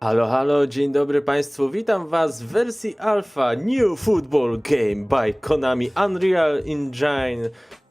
Halo, halo, dzień dobry Państwu, witam Was w wersji alpha New Football Game by Konami Unreal Engine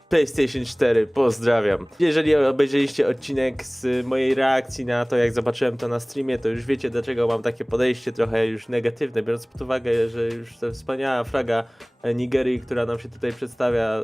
PlayStation 4, pozdrawiam. Jeżeli obejrzeliście odcinek z mojej reakcji na to, jak zobaczyłem to na streamie, to już wiecie dlaczego mam takie podejście trochę już negatywne, biorąc pod uwagę, że już ta wspaniała flaga e, Nigerii, która nam się tutaj przedstawia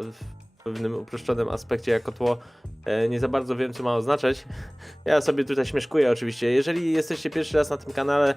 pewnym uproszczonym aspekcie jako tło, e, nie za bardzo wiem co ma oznaczać. Ja sobie tutaj śmieszkuję oczywiście. Jeżeli jesteście pierwszy raz na tym kanale,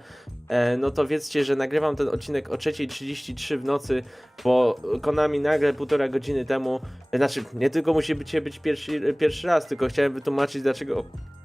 e, no to wiedzcie, że nagrywam ten odcinek o 3.33 w nocy, bo Konami nagle półtora godziny temu, e, znaczy nie tylko musi być, być pierwszy, pierwszy raz, tylko chciałem wytłumaczyć dlaczego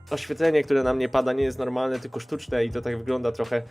oświetlenie, które na mnie pada nie jest normalne, tylko sztuczne i to tak wygląda trochę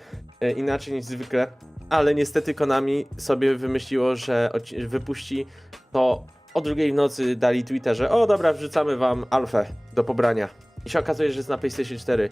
inaczej niż zwykle. Ale niestety Konami sobie wymyśliło, że wypuści to o drugiej w nocy dali Twitter, że o dobra, wrzucamy wam alfę do pobrania. I się okazuje, że jest na PlayStation 4.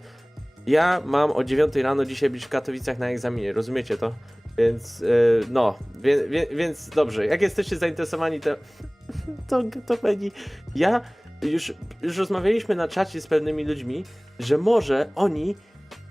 Ja mam o 9 rano dzisiaj być w Katowicach na egzaminie, rozumiecie to? Więc yy, no, wie, wie, więc dobrze, jak jesteście zainteresowani, to, to, to będzie. Ja już, już rozmawialiśmy na czacie z pewnymi ludźmi, że może oni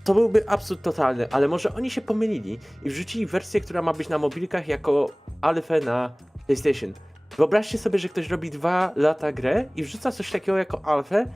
to byłby absurd totalny, ale może oni się pomylili i wrzucili wersję, która ma być na mobilkach jako alfę na PlayStation. Wyobraźcie sobie, że ktoś robi dwa lata grę i wrzuca coś takiego jako alfę,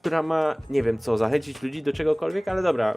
która ma, nie wiem co, zachęcić ludzi do czegokolwiek, ale dobra,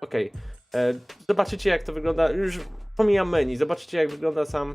okej. E, Zobaczycie jak to wygląda, już pomijam menu, zobaczycie jak wygląda sam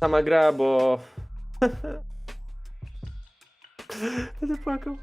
sama gra, bo... Będę płakał.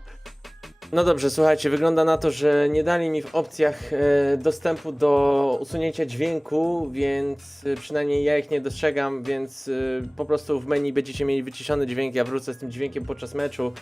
No dobrze, słuchajcie, wygląda na to, że nie dali mi w opcjach e, dostępu do usunięcia dźwięku, więc e, przynajmniej ja ich nie dostrzegam, więc e, po prostu w menu będziecie mieli wyciszony dźwięk, ja wrócę z tym dźwiękiem podczas meczu.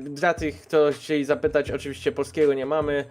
Dla tych, kto chcieli zapytać, oczywiście polskiego nie mamy,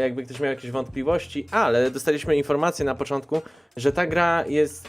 jakby ktoś miał jakieś wątpliwości, ale dostaliśmy informację na początku, że ta gra jest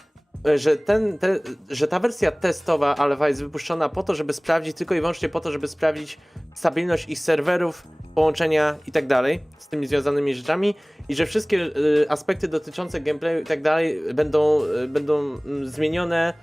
że, ten, te, że ta wersja testowa Alpha jest wypuszczona po to, żeby sprawdzić, tylko i wyłącznie po to, żeby sprawdzić stabilność ich serwerów, połączenia i tak dalej, z tymi związanymi rzeczami i że wszystkie y, aspekty dotyczące gameplayu i tak dalej będą, y, będą mm, zmienione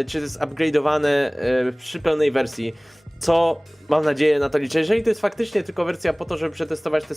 y, czy zupgrade'owane y, przy pełnej wersji. Co mam nadzieję na to liczę. Jeżeli to jest faktycznie tylko wersja po to, żeby przetestować te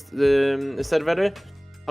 y, serwery,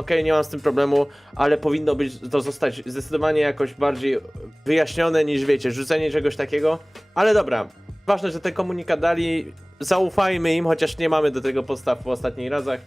Okej, nie mam z tym problemu, ale powinno być to zostać zdecydowanie jakoś bardziej wyjaśnione niż wiecie, rzucenie czegoś takiego. Ale dobra, ważne, że ten komunikat dali, zaufajmy im, chociaż nie mamy do tego podstaw po ostatnich razach,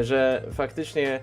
że faktycznie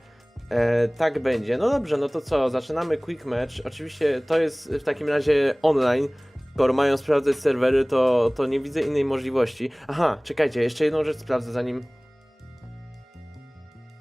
e, tak będzie. No dobrze, no to co, zaczynamy quick match. Oczywiście to jest w takim razie online. Skoro mają sprawdzać serwery, to, to nie widzę innej możliwości. Aha, czekajcie, jeszcze jedną rzecz sprawdzę zanim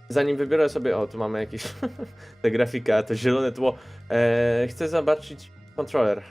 Zanim wybiorę sobie, o tu mamy jakieś ta grafika, to zielone tło. Eee, chcę zobaczyć kontroler.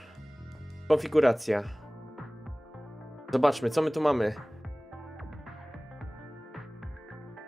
Konfiguracja. Zobaczmy, co my tu mamy.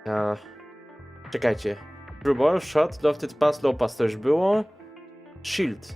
A, czekajcie. True ball, shot, lofted pass, low pass to już było. Shield.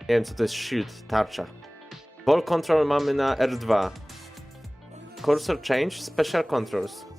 Nie wiem co to jest shield, tarcza. Ball control mamy na R2. Cursor change, special controls.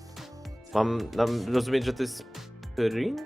Mam, mam rozumieć, że to jest sprint?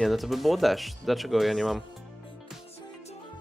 Nie, no to by było dash. Dlaczego ja nie mam...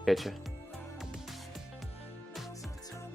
Wiecie.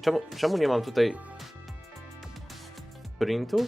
Czemu, czemu nie mam tutaj sprintu?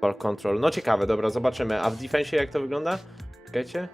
Ball control. No ciekawe, dobra, zobaczymy. A w defensie jak to wygląda? Wiecie?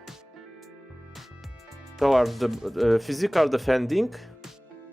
Toward the uh, physical defending.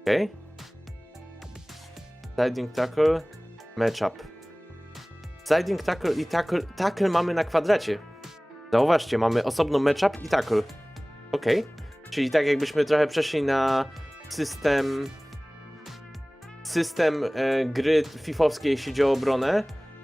Okay. Sliding tackle. Matchup. Sliding tackle i tackle, tackle mamy na kwadracie. Zauważcie, mamy osobno matchup i tackle. Ok. Czyli tak jakbyśmy trochę przeszli na system system e, gry fifowskiej, jeśli chodzi o obronę,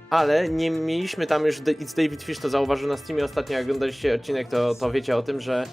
ale nie mieliśmy tam już, It's David Fish to zauważył na Steamie ostatnio, jak oglądaliście odcinek, to, to wiecie o tym, że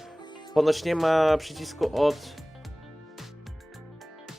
ponoć nie ma przycisku od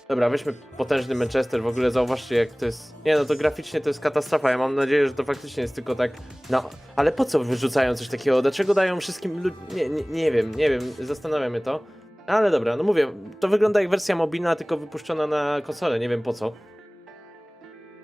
Dobra, weźmy potężny Manchester, w ogóle zauważcie jak to jest... Nie no, to graficznie to jest katastrofa, ja mam nadzieję, że to faktycznie jest tylko tak... No, ale po co wyrzucają coś takiego? Dlaczego dają wszystkim... lu- Nie, nie, nie wiem, nie wiem, zastanawia mnie to. Ale dobra, no mówię, to wygląda jak wersja mobilna, tylko wypuszczona na konsolę, nie wiem po co.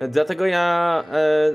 Dlatego ja e,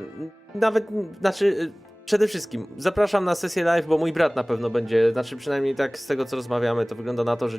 nawet, znaczy przede wszystkim zapraszam na sesję live, bo mój brat na pewno będzie, znaczy przynajmniej tak z tego co rozmawiamy, to wygląda na to, że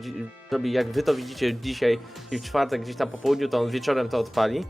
robi jak wy to widzicie dzisiaj i w czwartek gdzieś tam po południu, to on wieczorem to odpali.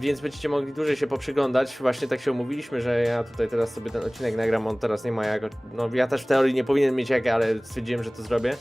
Więc będziecie mogli dłużej się poprzyglądać. Właśnie tak się umówiliśmy, że ja tutaj teraz sobie ten odcinek nagram, on teraz nie ma jak. No ja też w teorii nie powinien mieć jak, ale stwierdziłem, że to zrobię.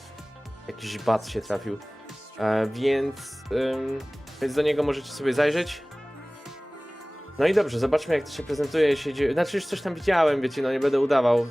Jakiś bat się trafił. E, więc, więc do niego możecie sobie zajrzeć. No i dobrze, zobaczmy jak to się prezentuje. Się dzieje. Znaczy już coś tam widziałem, wiecie, no nie będę udawał.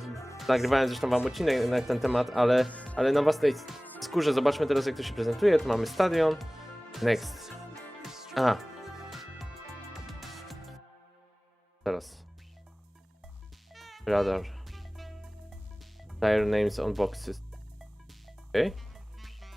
Nagrywałem zresztą wam odcinek na ten temat, ale, ale na własnej skórze zobaczmy teraz jak to się prezentuje. Tu mamy stadion. Next. A. Teraz. Radar. Tire names on boxes. Okej.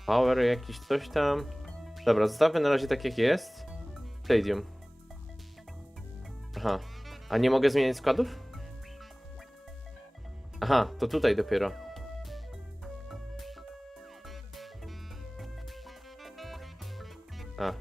Power jakiś coś tam. Dobra, zostawmy na razie tak jak jest. Stadium. Aha. A nie mogę zmieniać składów? Aha, to tutaj dopiero. A.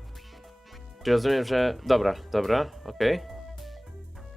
Czyli rozumiem, że... Dobra, dobra, okej.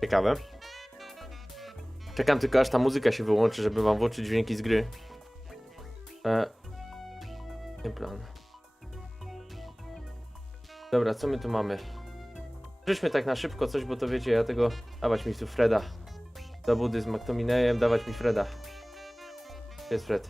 Ciekawe. Czekam tylko aż ta muzyka się wyłączy, żeby wam włączyć dźwięki z gry. E... Nie plan. Dobra, co my tu mamy? Rzućmy tak na szybko coś, bo to wiecie, ja tego... Dawać mi tu Freda. Do budy z McTominayem, dawać mi Freda. Gdzie jest Fred?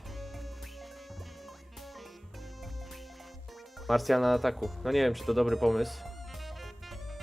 Marsja na ataku. No nie wiem, czy to dobry pomysł.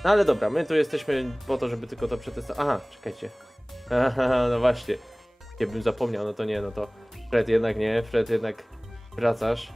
No ale dobra, my tu jesteśmy po to, żeby tylko to przetestować. Aha, czekajcie. No właśnie. Jakbym zapomniał, no to nie, no to Fred jednak nie, Fred jednak wracasz.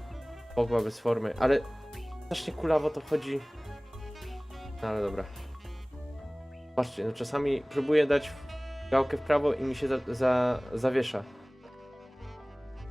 Pogba bez formy, ale strasznie kulawo to chodzi. No ale dobra. Patrzcie, no czasami próbuję dać gałkę w prawo i mi się za, za, zawiesza.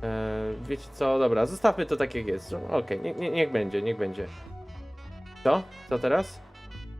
Eee, wiecie co? Dobra, zostawmy to tak jak jest. No, Okej, nie, nie, niech będzie, niech będzie. Co? Co teraz?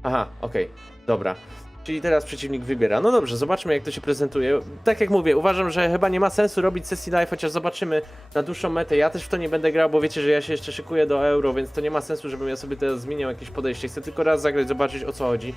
Aha, okej, dobra. Czyli teraz przeciwnik wybiera. No dobrze, zobaczmy jak to się prezentuje. Tak jak mówię, uważam, że chyba nie ma sensu robić sesji live, chociaż zobaczymy na dłuższą metę. Ja też w to nie będę grał, bo wiecie, że ja się jeszcze szykuję do euro, więc to nie ma sensu, żebym ja sobie teraz zmieniał jakieś podejście. Chcę tylko raz zagrać, zobaczyć o co chodzi.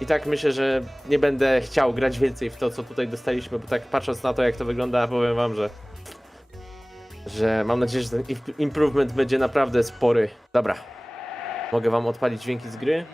I tak myślę, że nie będę chciał grać więcej w to, co tutaj dostaliśmy, bo tak patrząc na to, jak to wygląda, powiem wam, że że mam nadzieję, że ten imp- improvement będzie naprawdę spory. Dobra. Mogę wam odpalić dźwięki z gry.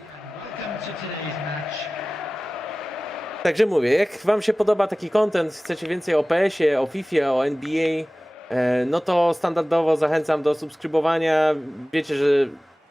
Także mówię, jak wam się podoba taki content, chcecie więcej o PS-ie, o FIFA, o NBA, e, no to standardowo zachęcam do subskrybowania. Wiecie, że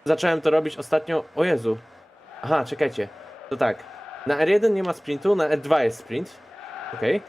zacząłem to robić ostatnio. O Jezu. Aha, czekajcie. To tak. Na R1 nie ma sprintu, na R2 jest sprint. Okej.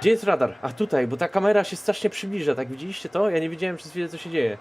Gdzie jest radar? A tutaj, bo ta kamera się strasznie przybliża, tak widzieliście to? Ja nie widziałem przez chwilę co się dzieje.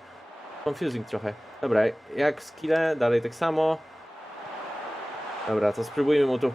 Confusing trochę. Dobra, jak skille, dalej tak samo. Dobra, to spróbujmy mu tu.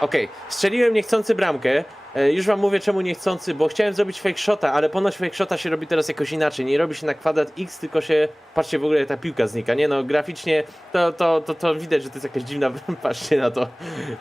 Okej, strzeliłem niechcący bramkę. E, już wam mówię czemu niechcący, bo chciałem zrobić fake shota, ale ponoć fake shota się robi teraz jakoś inaczej. Nie robi się na kwadrat X, tylko się. Patrzcie w ogóle ta piłka znika. Nie no, graficznie to, to, to, to widać, że to jest jakaś dziwna. Patrzcie na to.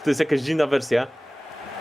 To jest jakaś dziwna wersja.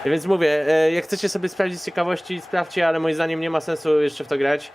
Więc mówię, e, jak chcecie sobie sprawdzić z ciekawości, sprawdźcie, ale moim zdaniem nie ma sensu jeszcze w to grać.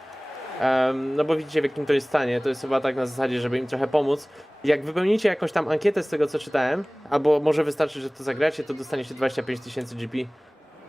No bo widzicie w jakim to jest stanie, to jest chyba tak na zasadzie, żeby im trochę pomóc. Jak wypełnicie jakąś tam ankietę z tego co czytałem, albo może wystarczy, że to zagracie, to dostaniecie 25 tysięcy GP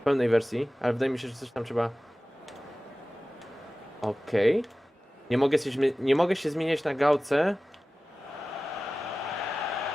pełnej wersji, ale wydaje mi się, że coś tam trzeba... Okej. Nie, mogę się, nie mogę się zmieniać na gałce.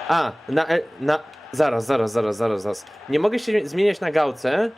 A, na, e- na... Zaraz, zaraz, zaraz, zaraz, zaraz. Nie mogę się zmieniać na gałce.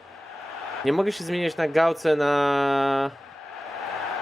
Nie mogę się zmieniać na gałce na...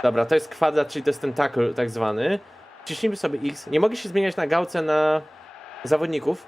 Dobra, to jest kwadrat, czyli to jest ten tackle tak zwany. Ciśnijmy sobie X. Nie mogę się zmieniać na gałce na zawodników.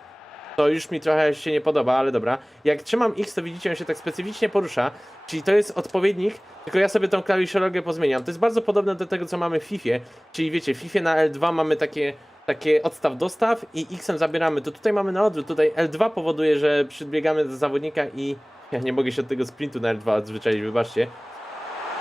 To już mi trochę się nie podoba, ale dobra. Jak trzymam X, to widzicie, on się tak specyficznie porusza. Czyli to jest odpowiednik, tylko ja sobie tą klawiszologę pozmieniam. To jest bardzo podobne do tego, co mamy w FIFA. Czyli wiecie, w FIFA na L2 mamy takie, takie odstaw dostaw i X-em zabieramy. To tutaj mamy na odwrót. Tutaj L2 powoduje, że przybiegamy do zawodnika i ja nie mogę się od tego sprintu na L2 odzwyczaić, wybaczcie.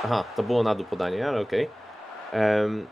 Aha, to było na dół podanie, ale okej. Em,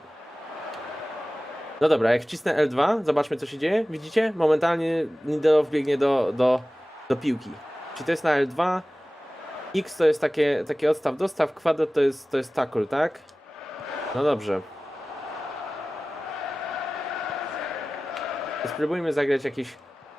No dobra, jak wcisnę L2, zobaczmy co się dzieje. Widzicie? Momentalnie Lindelof biegnie do, do, do piłki. Czy to jest na L2? X to jest takie, takie odstaw dostaw, kwadrat to jest, to jest tackle, tak? No dobrze. Spróbujmy zagrać jakiś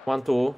one two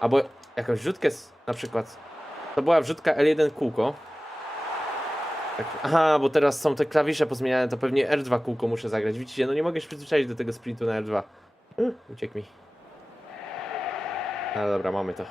Albo jakąś wrzutkę na przykład. To była wrzutka L1 kółko. Tak. Aha, bo teraz są te klawisze pozmieniane, to pewnie R2 kółko muszę zagrać. Widzicie, no nie mogę się przyzwyczaić do tego sprintu na R2. Uh, uciekł mi. Ale dobra, mamy to.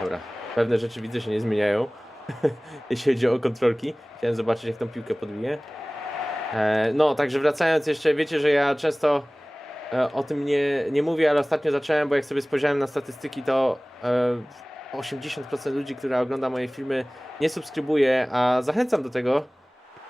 Dobra, pewne rzeczy widzę się nie zmieniają. Jeśli chodzi o kontrolki. Chciałem zobaczyć jak tą piłkę podbiję. E, no, także wracając jeszcze, wiecie, że ja często e, o tym nie, nie mówię, ale ostatnio zacząłem, bo jak sobie spojrzałem na statystyki, to e, 80% ludzi, która ogląda moje filmy, nie subskrybuje, a zachęcam do tego.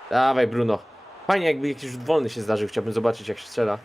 Dawaj, Bruno. Fajnie, jakby jakiś rzut wolny się zdarzył, chciałbym zobaczyć, jak się strzela.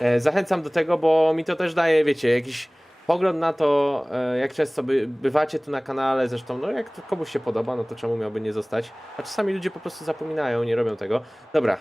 E, zachęcam do tego, bo mi to też daje, wiecie, jakiś pogląd na to, e, jak często by, bywacie tu na kanale, zresztą, no jak to komuś się podoba, no to czemu miałby nie zostać? A czasami ludzie po prostu zapominają, nie robią tego. Dobra,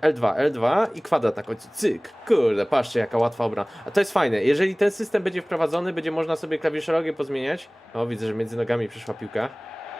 L2, L2 i kwadrat na końcu, cyk, kurde, patrzcie jaka łatwa obrona. A to jest fajne, jeżeli ten system będzie wprowadzony, będzie można sobie klawiszologię pozmieniać. O, widzę, że między nogami przyszła piłka,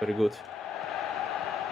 very good.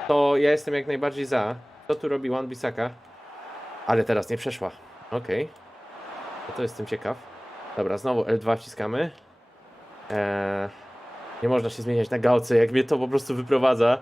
To ja jestem jak najbardziej za. Co tu robi Wan Bisaka? Ale teraz nie przeszła, okej. No to jestem ciekaw. Dobra, znowu L2 wciskamy. Eee, nie można się zmieniać na gałce, jak mnie to po prostu wyprowadza.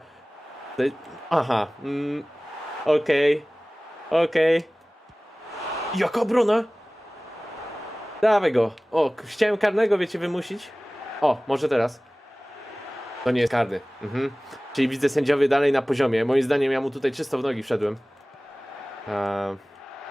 Aha, mm, okej, okej. Jaka obrona? Dawaj go. O, k- chciałem karnego, wiecie, wymusić. O, może teraz. To nie jest karny. Mhm. Czyli widzę sędziowie dalej na poziomie. Moim zdaniem ja mu tutaj czysto w nogi wszedłem.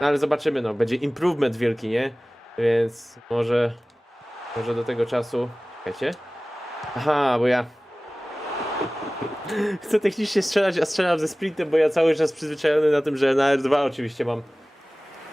No ale zobaczymy, no. Będzie improvement wielki, nie? Więc może, może do tego czasu. Czekajcie. Aha, bo ja. Chcę technicznie strzelać, a strzelam ze sprintem, bo ja cały czas przyzwyczajony na tym, że na R2 oczywiście mam.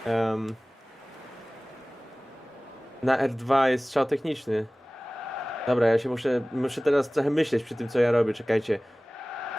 em, na R2 jest strzał techniczny. Dobra, ja się muszę, muszę teraz trochę myśleć przy tym, co ja robię. Czekajcie.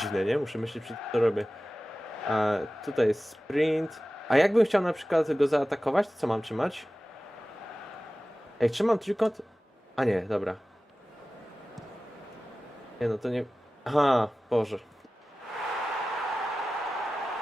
Dziwne, nie? Muszę myśleć przy tym, co robię. A tutaj jest sprint. A jakbym chciał na przykład go zaatakować, to co mam trzymać? Jak trzymam trójkąt... A nie, dobra. Nie no, to nie... Aha, Boże.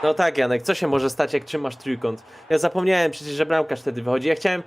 No tak, Janek, co się może stać, jak trzymasz trójkąt? Ja zapomniałem przecież, że bramkarz wtedy wychodzi. Ja chciałem...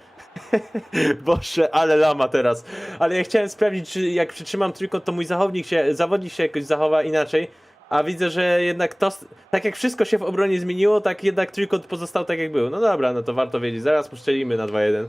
Boże, ale lama teraz. Ale ja chciałem sprawdzić, czy jak przytrzymam trójkąt, to mój zachownik się, zawodnik się jakoś zachowa inaczej. A widzę, że jednak to... Tak jak wszystko się w obronie zmieniło, tak jednak trójkąt pozostał tak jak był. No dobra, no to warto wiedzieć. Zaraz poszczelimy na 2-1.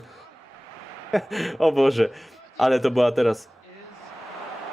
o Boże, ale to była teraz.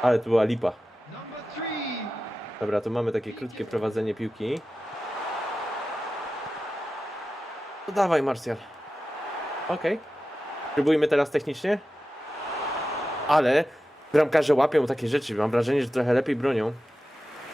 Ale to była lipa. Dobra, tu mamy takie krótkie prowadzenie piłki. No dawaj, Marsjal. Okej. Próbujmy teraz technicznie. Ale bramkarze łapią takie rzeczy. Mam wrażenie, że trochę lepiej bronią.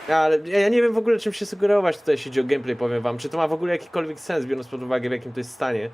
Ale ja, ja nie wiem w ogóle czym się sugerować tutaj, jeśli chodzi o gameplay, powiem wam. Czy to ma w ogóle jakikolwiek sens, biorąc pod uwagę w jakim to jest stanie.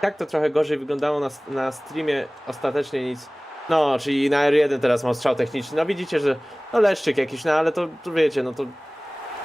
Tak to trochę gorzej wyglądało na, na streamie, ostatecznie nic. No, czyli na R1 teraz mam strzał techniczny. No widzicie, że no leszczyk jakiś, no ale to, to wiecie, no to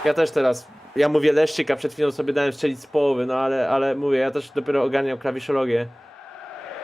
ja też teraz, ja mówię leszczyk, a przed chwilą sobie dałem strzelić z połowy, no ale, ale mówię, ja też dopiero ogarniam klawiszologię.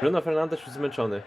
Bruno Fernandes już zmęczony.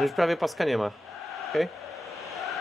Już prawie paska nie ma. Okej?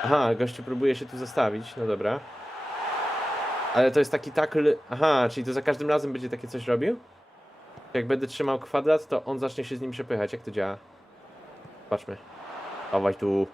Aha, gościu próbuje się tu zostawić, no dobra. Ale to jest taki tackle, aha, czyli to za każdym razem będzie takie coś robił? Jak będę trzymał kwadrat, to on zacznie się z nim przepychać. Jak to działa? Patrzmy. Dawaj tu.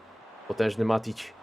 Potężny Matić.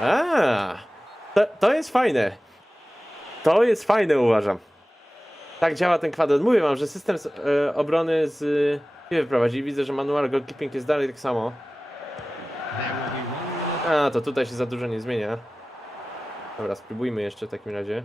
A, to, to jest fajne. To jest fajne, uważam. Tak działa ten kwadrat. Mówię wam, że system z, e, obrony z... Nie wyprowadzi. Widzę, że manual goalkeeping jest dalej tak samo. A, to tutaj się za dużo nie zmienia. Dobra, spróbujmy jeszcze w takim razie.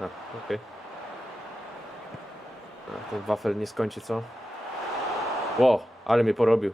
A, okej. A, ten wafel nie skończy, co? Ło, ale mnie porobił.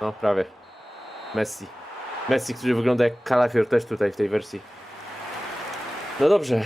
No, prawie. Messi. Messi, który wygląda jak kalafior też tutaj w tej wersji. No dobrze.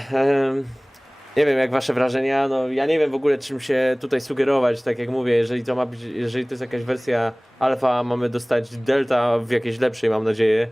nie wiem, jak wasze wrażenia. No, ja nie wiem w ogóle, czym się tutaj sugerować, tak jak mówię, jeżeli to ma być, jeżeli to jest jakaś wersja alfa, mamy dostać delta w jakiejś lepszej, mam nadzieję.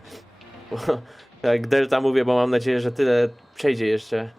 Tak, delta mówię, bo mam nadzieję, że tyle przejdzie jeszcze.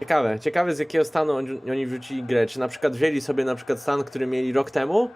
Ciekawe, ciekawe z jakiego stanu oni, oni wrzucili grę. Czy na przykład wzięli sobie na przykład stan, który mieli rok temu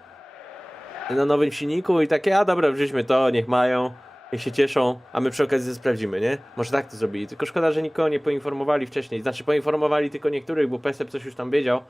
na nowym silniku i takie, a dobra, wrzućmy to, niech mają, niech się cieszą, a my przy okazji sprawdzimy, nie? Może tak to zrobili. Tylko szkoda, że nikogo nie poinformowali wcześniej. Znaczy poinformowali tylko niektórych, bo PSP coś już tam wiedział.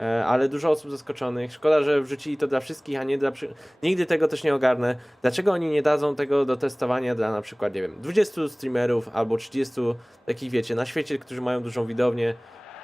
e, ale dużo osób zaskoczonych. Szkoda, że wrzucili to dla wszystkich, a nie dla... Przy... Nigdy tego też nie ogarnę. Dlaczego oni nie dadzą tego do testowania dla na przykład, nie wiem, 20 streamerów albo 30 takich, wiecie, na świecie, którzy mają dużą widownię,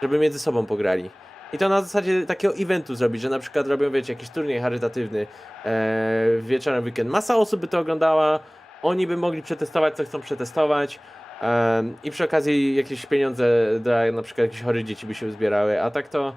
żeby między sobą pograli. I to na zasadzie takiego eventu zrobić, że na przykład robią, wiecie, jakiś turniej charytatywny e, wieczorem weekend. Masa osób by to oglądała, oni by mogli przetestować, co chcą przetestować em, i przy okazji jakieś pieniądze dla na przykład jakichś chorych dzieci by się uzbierały, a tak to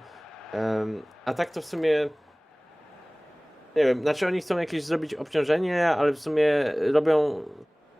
em, a tak to w sumie nie wiem, znaczy oni chcą jakieś zrobić obciążenie, ale w sumie robią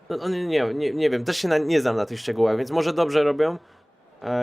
no, nie, nie, nie wiem, też się na, nie znam na tych szczegółach, więc może dobrze robią, e,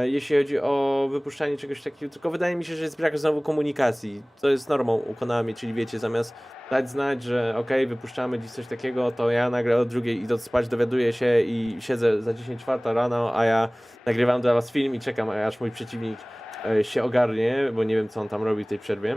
jeśli chodzi o wypuszczanie czegoś takiego, tylko wydaje mi się, że jest brak znowu komunikacji. To jest normą u Konami, czyli wiecie, zamiast dać znać, że okej, wypuszczamy dziś coś takiego, to ja nagle o drugiej idąc spać dowiaduję się i siedzę za 10 czwarta rano, a ja nagrywam dla was film i czekam, aż mój przeciwnik e, się ogarnie, bo nie wiem, co on tam robi w tej przerwie.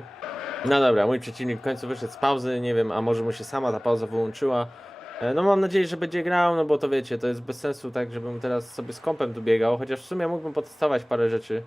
No dobra, mój przeciwnik w końcu wyszedł z pauzy, nie wiem, a może mu się sama ta pauza wyłączyła. E, No mam nadzieję, że będzie grał, no bo to wiecie, to jest bez sensu tak, żebym teraz sobie z kompem tu biegał, chociaż w sumie mógłbym potestować parę rzeczy.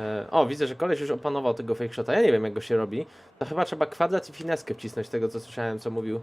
E, O, widzę, że koleś już opanował tego fake shota, ja nie wiem jak go się robi. To chyba trzeba kwadrat i fineskę wcisnąć tego co słyszałem, co mówił.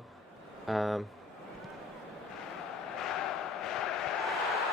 Em.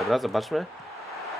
Dobra, zobaczmy.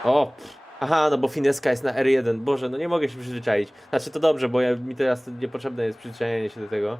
O! pff. Aha, no bo fineska jest na R1. Boże, no nie mogę się przyzwyczaić. Znaczy to dobrze, bo ja, mi teraz niepotrzebne jest przyzwyczajenie się do tego.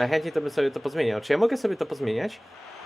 Najchętniej to bym sobie to pozmieniał. Czy ja mogę sobie to pozmieniać?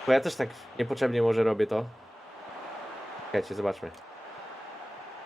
Bo ja też tak niepotrzebnie może robię to. Czekajcie, zobaczmy.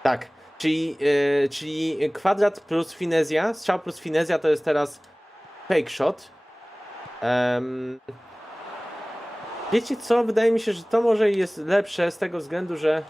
Tak, czyli, yy, czyli kwadrat plus finezja, strzał plus finezja to jest teraz fake shot. Em, wiecie co? Wydaje mi się, że to może jest lepsze z tego względu, że...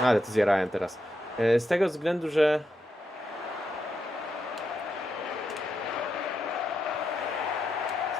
Ale to zjarałem teraz. E, Z tego względu, że...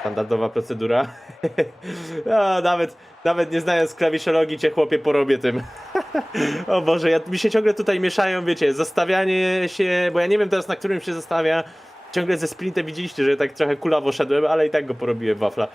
Standardowa procedura. A, nawet, nawet nie znając klawiszologii cię chłopie porobię tym. o Boże, ja, mi się ciągle tutaj mieszają, wiecie, zostawianie się, bo ja nie wiem teraz na którym się zostawia. Ciągle ze sprintem widzieliście, że tak trochę kulawo szedłem, ale i tak go porobiłem wafla.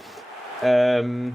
Em,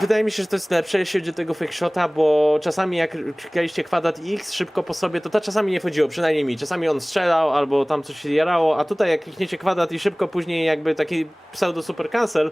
Wydaje mi się, że to jest lepsze, jeśli chodzi o tego fake shota, bo czasami jak klikaliście kwadrat X szybko po sobie, to to czasami nie wchodziło, przynajmniej mi. Czasami on strzelał, albo tam coś się jarało, a tutaj jak klikniecie kwadrat i szybko później jakby taki pseudo super cancel,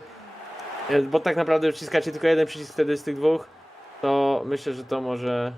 e, bo tak naprawdę wciskacie tylko jeden przycisk wtedy z tych dwóch, to myślę, że to może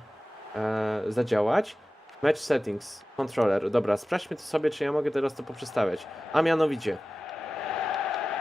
e, zadziałać. Match settings, controller. Dobra, sprawdźmy to sobie, czy ja mogę teraz to poprzestawiać. A mianowicie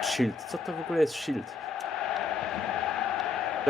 shield. Co to w ogóle jest shield?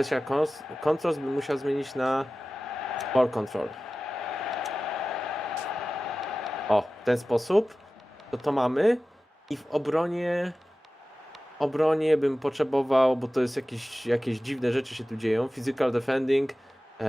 Cons- Controls bym musiał zmienić na Ball Control. O, w ten sposób. To to mamy. I w obronie... Obronie bym potrzebował, bo to jest jakieś, jakieś dziwne rzeczy się tu dzieją. Physical Defending. E,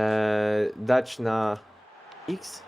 dać na X.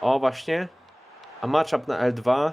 O, właśnie. A matchup na L2.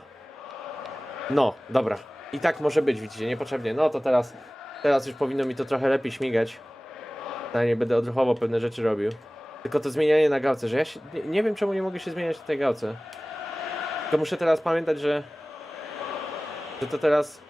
No, dobra. I tak może być, widzicie, niepotrzebnie. No to teraz Teraz już powinno mi to trochę lepiej śmigać. Nie będę odruchowo pewne rzeczy robił. Tylko to zmienianie na gałce, że ja się, nie, nie wiem czemu nie mogę się zmieniać na tej gałce. Tylko muszę teraz pamiętać, że... Że to teraz...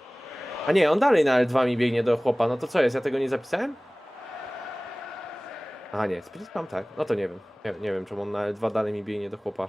A nie, on dalej na L2 mi biegnie do chłopa. No to co jest, ja tego nie zapisałem? A nie, split mam tak. No to nie wiem. Nie, nie wiem czemu on na L2 dalej mi biegnie do chłopa.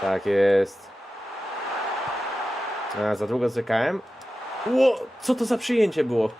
Tak jest. A, za długo czekałem. Ło, co to za przyjęcie było?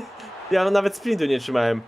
ja nawet sprintu nie trzymałem.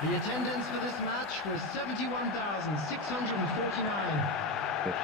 The attendance for this match was 71,649.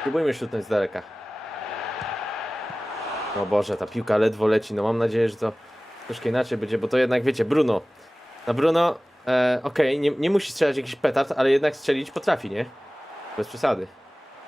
Spróbujmy śrutnąć z daleka. O Boże, ta piłka ledwo leci. No mam nadzieję, że to troszkę inaczej będzie, bo to jednak wiecie, Bruno. Na Bruno, e, okej, nie, nie musi strzelać jakiś petard, ale jednak strzelić potrafi, nie? Bez przesady.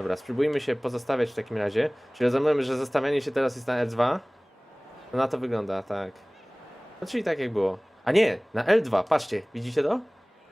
Dobra, spróbujmy się pozostawiać w takim razie. Czyli rozumiemy, że zostawianie się teraz jest na L2. No na to wygląda, tak. No czyli tak jak było. A nie, na L2, patrzcie, widzicie to?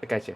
Czekajcie.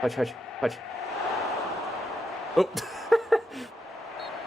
Chodź, chodź, chodź.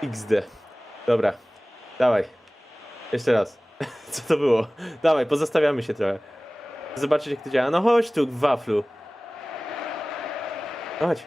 XD. Dobra, dawaj. Jeszcze raz. Co to było? Dawaj, pozostawiamy się trochę. Zobaczyć jak to działa. No chodź tu, waflu. No chodź.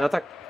No tak.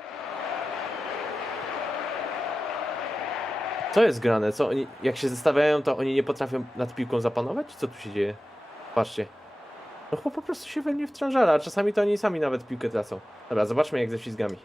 Co jest grane? Co oni, jak się zestawiają, to oni nie potrafią nad piłką zapanować? Co tu się dzieje? Patrzcie. No chłop po prostu się we mnie wtrążala, a czasami to oni sami nawet piłkę tracą. Dobra, zobaczmy jak ze ślizgami.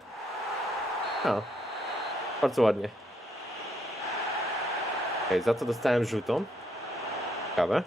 No. Bardzo ładnie. Okej, za to dostałem żółtą. Ciekawe.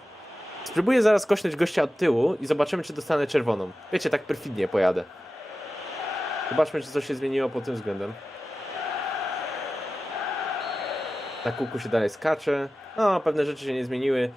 Spróbuję zaraz kośnąć gościa od tyłu i zobaczymy, czy dostanę czerwoną. Wiecie, tak perfidnie pojadę. Zobaczmy, czy coś się zmieniło pod tym względem. Na kółku się dalej skacze. No, pewne rzeczy się nie zmieniły.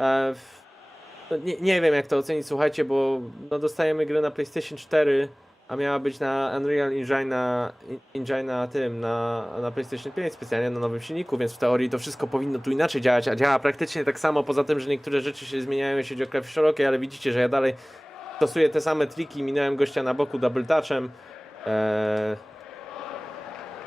E, no, nie, nie wiem, jak to ocenić, słuchajcie, bo no, dostajemy grę na PlayStation 4, a miała być na Unreal Engine na, Engine na tym, na, na PlayStation 5 specjalnie na nowym silniku, więc w teorii to wszystko powinno tu inaczej działać, a działa praktycznie tak samo, poza tym, że niektóre rzeczy się zmieniają, jeśli chodzi o klawisz szerokie, ale widzicie, że ja dalej stosuję te same triki, minąłem gościa na boku double touchem. Eee,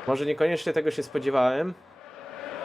może niekoniecznie tego się spodziewałem.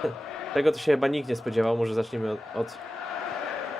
Tego to się chyba nikt nie spodziewał, może zaczniemy od... od...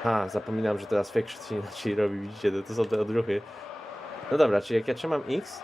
A, zapominam, że teraz fake shot się inaczej robi, widzicie, to, to są te odruchy. No dobra, czyli jak ja trzymam X...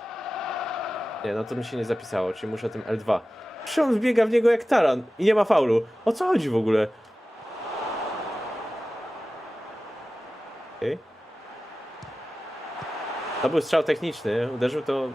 Nie, no to mi się nie zapisało, czyli muszę tym L2. Przecież on wbiega w niego jak taran i nie ma faulu. O co chodzi w ogóle? Okej. To był strzał techniczny, uderzył to...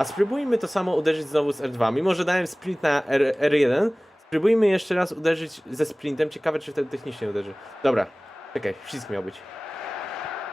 A spróbujmy to samo uderzyć znowu z R2. Mimo, że dałem sprint na R, R1, spróbujmy jeszcze raz uderzyć ze sprintem. Ciekawe, czy wtedy technicznie uderzy. Dobra, czekaj, wszystko miał być.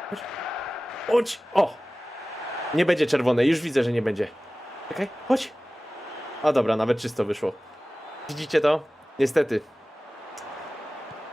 Chodź. Chodź! O! Nie będzie czerwone, już widzę, że nie będzie. Czekaj, chodź! A dobra, nawet czysto wyszło. Widzicie to? Niestety.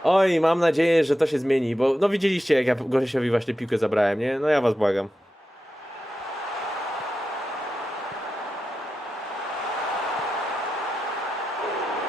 Oj, mam nadzieję, że to się zmieni, bo no widzieliście, jak ja Goresiowi właśnie piłkę zabrałem, nie? No ja was błagam.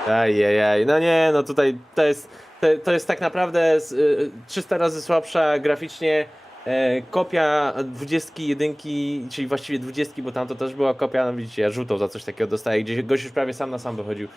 Ajajaj, no nie, no tutaj to jest, to, to jest tak naprawdę z, y, 300 razy słabsza graficznie e, kopia 21, czyli właściwie 20, bo tam to też była kopia, no widzicie, ja żółtą za coś takiego dostaję, gdzie gość już prawie sam na sam wychodził.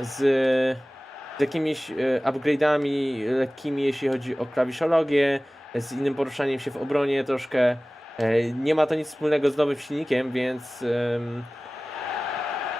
Z, z jakimiś e, upgrade'ami lekkimi, jeśli chodzi o klawiszologię, z innym poruszaniem się w obronie troszkę. E, nie ma to nic wspólnego z nowym silnikiem, więc... em,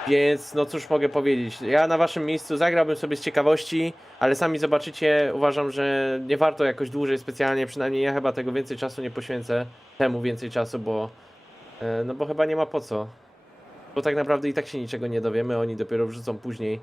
więc no cóż mogę powiedzieć. Ja na waszym miejscu zagrałbym sobie z ciekawości, ale sami zobaczycie, uważam, że nie warto jakoś dłużej specjalnie, przynajmniej ja chyba tego więcej czasu nie poświęcę, temu więcej czasu, bo e, no bo chyba nie ma po co. Bo tak naprawdę i tak się niczego nie dowiemy, oni dopiero wrzucą później.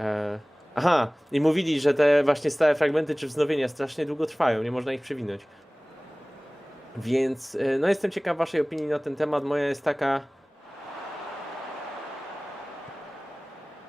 E, aha, i mówili, że te właśnie stałe fragmenty czy wznowienia strasznie długo trwają, nie można ich przewinąć. Więc e, no jestem ciekaw waszej opinii na ten temat. Moja jest taka,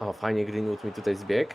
O, fajnie Greenwood mi tutaj zbiegł.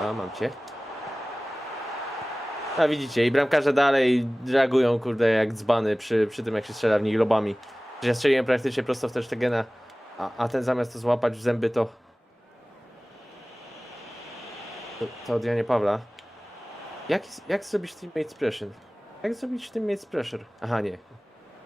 A, mam cię. A widzicie, i bramkarze dalej reagują, kurde, jak dzbany przy, przy tym, jak się strzela w nich lobami. Że ja strzeliłem praktycznie prosto w też Tegena, a, a ten zamiast to złapać w zęby, to... To, to od Janie Pawla. Jak, jak zrobić teammates pressure? Jak zrobić teammates pressure? Aha, nie.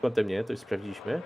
Kątem nie, to już sprawdziliśmy.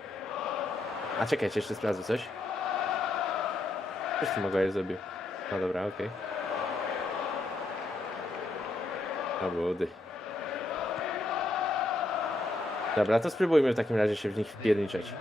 A czekajcie, jeszcze sprawdzę coś. Tu mogę zrobił. No dobra, okej. Budy. Dobra, to spróbujmy w takim razie się w nich wpierniczeć.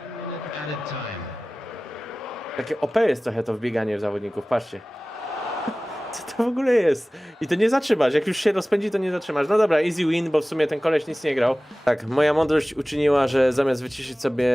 Takie OP jest trochę to wbieganie w zawodników, patrzcie. To w ogóle jest? I to nie zatrzymasz, jak już się rozpędzi, to nie zatrzymasz. No dobra, easy win, bo w sumie ten koleś nic nie grał. Tak, moja mądrość uczyniła, że zamiast wyciszyć sobie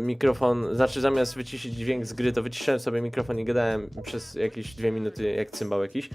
mikrofon, znaczy zamiast wyciszyć dźwięk z gry, to wyciszyłem sobie mikrofon i gadałem przez jakieś dwie minuty jak cymbał jakiś.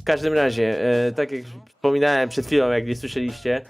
W każdym razie, e, tak jak wspominałem przed chwilą, jak nie słyszeliście,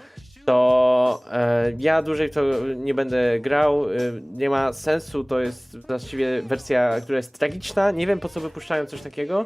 to e, ja dłużej to nie będę grał. E, nie ma sensu, to jest właściwie wersja, która jest tragiczna. Nie wiem po co wypuszczają coś takiego.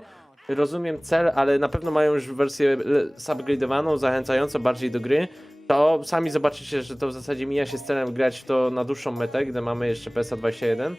Rozumiem cel, ale na pewno mają już wersję subgradowaną, zachęcającą bardziej do gry. To sami zobaczycie, że to w zasadzie mija się z celem grać to na dłuższą metę, gdy mamy jeszcze PSA 21.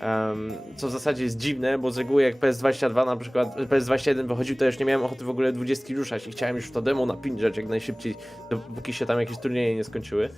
Um, co w zasadzie jest dziwne, bo z reguły jak PS22 na przykład, PS21 wychodził, to już nie miałem ochoty w ogóle 20 ruszać i chciałem już to demo napindrzać jak najszybciej, dopóki się tam jakieś turnieje nie skończyły.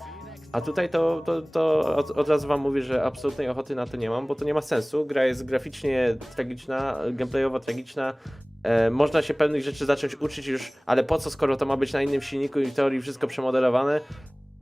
A tutaj to, to, to od, od razu wam mówię, że absolutnej ochoty na to nie mam, bo to nie ma sensu. Gra jest graficznie tragiczna, gameplayowo tragiczna. E, można się pewnych rzeczy zacząć uczyć już, ale po co, skoro to ma być na innym silniku i w teorii wszystko przemodelowane?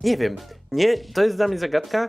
Nie wiem. Nie, to jest dla mnie zagadka.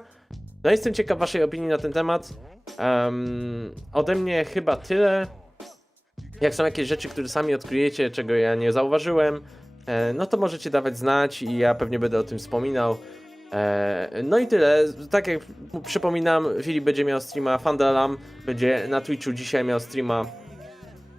No jestem ciekaw waszej opinii na ten temat. Em, ode mnie chyba tyle. Jak są jakieś rzeczy, które sami odkryjecie, czego ja nie zauważyłem, e, no to możecie dawać znać i ja pewnie będę o tym wspominał. E, no i tyle. Tak jak przypominam, Filip będzie miał streama Fandalam, będzie na Twitchu dzisiaj miał streama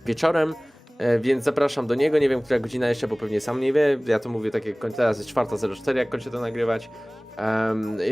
wieczorem, e, więc zapraszam do niego. Nie wiem, która godzina jeszcze, bo pewnie sam nie wie. Ja to mówię tak jak teraz jest 4.04, jak kończę to nagrywać.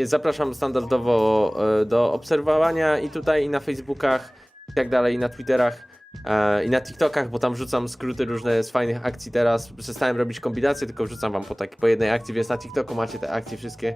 Zapraszam standardowo e, do obserwowania i tutaj, i na Facebookach, i tak dalej, i na Twitterach. E, I na TikTokach, bo tam wrzucam skróty różne z fajnych akcji teraz. Przestałem robić kombinacje, tylko wrzucam wam po, tak, po jednej akcji, więc na TikToku macie te akcje wszystkie.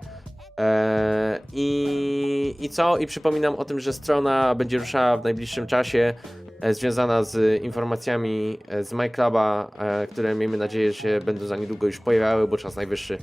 E, I, I co? I przypominam o tym, że strona będzie ruszała w najbliższym czasie, e, związana z informacjami z MyCluba, które miejmy nadzieję, się będą za niedługo już pojawiały, bo czas najwyższy.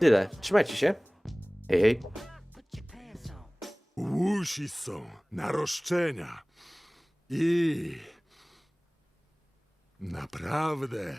Tyle. Trzymajcie się. Hej, hej. Łusi są na roszczenia. I naprawdę.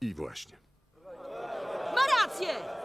I właśnie. Ma rację!